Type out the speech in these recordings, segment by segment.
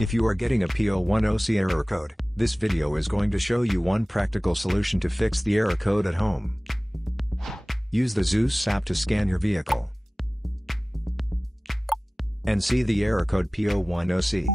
If you are getting a P010C error code, this video is going to show you one practical solution to fix the error code at home. Use the ZUS app to scan your vehicle and see the error code P010C.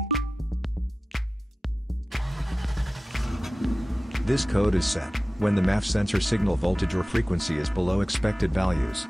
This code is set when the MAF sensor signal voltage or frequency is below expected values.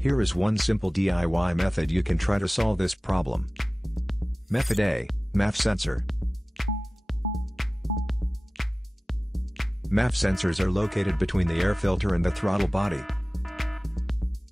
Here is one simple DIY method you can try to solve this problem. Method A, MAF sensor. MAF sensors are located between the air filter and the throttle body.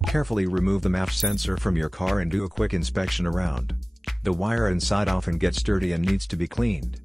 Carefully remove the MAF sensor from your car and do a quick inspection around. The wire inside often gets dirty and needs to be cleaned.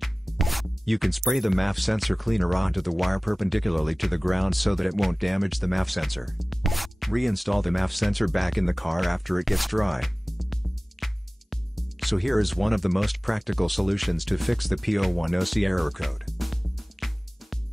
You can spray the MAF sensor cleaner onto the wire perpendicularly to the ground so that it won't damage the MAF sensor. Reinstall the MAF sensor back in the car after it gets dry. So here is one of the most practical solutions to fix the P010C error code.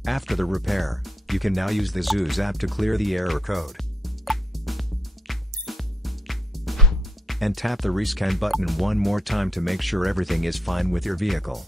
After the repair, you can now use the ZUS app to clear the error code. And tap the rescan button one more time to make sure everything is fine with your vehicle.